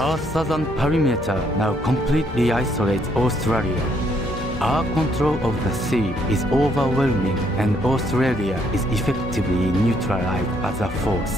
Our southern perimeter now completely isolates Australia. Our control of the sea is overwhelming and Australia is effectively neutralized as a force.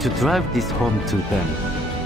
To drive this home to them,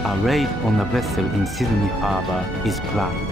a raid on a vessel in Sydney Harbour is planned.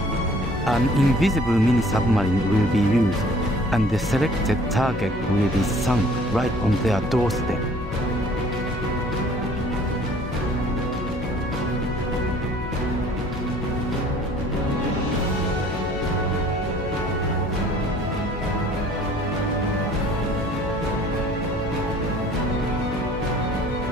An invisible mini-submarine will be used and the selected target will be sunk right on their doorstep.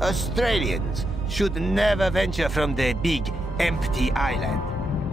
Australians should never venture from the big, empty island.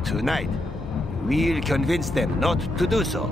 Tonight, we'll convince them not to do so.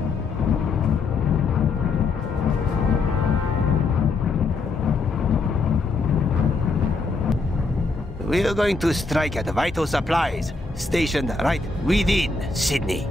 We're going to strike at vital supplies stationed right within Sydney.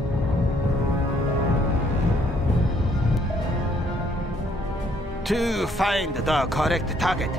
To find the correct target,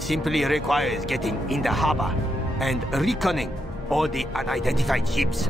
simply requires getting in the harbor and reconning all the unidentified ships.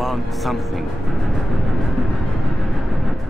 Found something.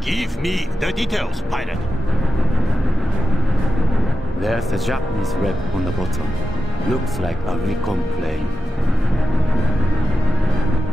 Give me the details, pilot. There's a Japanese rep on the bottom. Looks like a recon plane.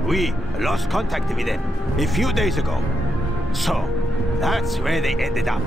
We lost contact with them a few days ago. So, that's where they ended up.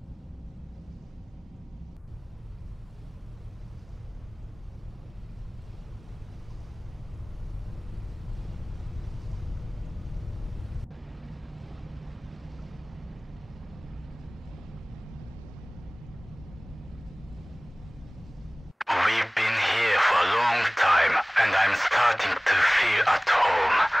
Starting to feel at home.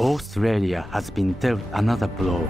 Australia has been dealt another blow.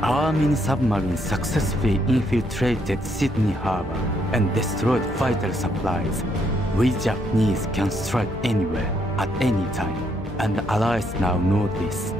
Our mini submarine successfully infiltrated Sydney Harbour and destroyed vital supplies. We Japanese can strike anywhere, at any time, and the allies now know this.